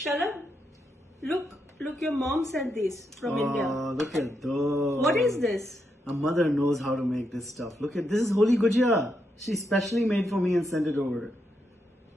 Shalabh, look, look, your mom sent these from India. Oh, look at those. What is this? A mother knows how to make this stuff. Look at this is Holi gujia. She specially made for me and sent it over.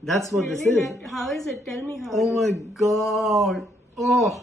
That's what this is. How is it? Tell me how. Oh my god. Oh.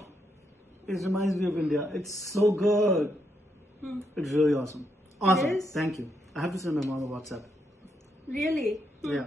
It reminds me of India. It's so good. Hmm. It's really awesome. Awesome. Thank you. I have to send my mom a WhatsApp. Really? Hmm. Yeah.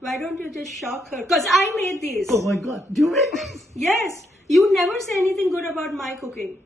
Why don't you just shock her? Because I made these. Oh my god. Do you make these? Yes. You never say anything good about my cooking.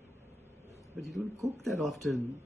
But you don't cook that often.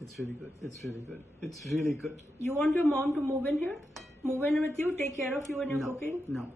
It's really good. It's really good. It's really good. You want your mom to move in here? Move in with you, take care of you and you're no. cooking? No.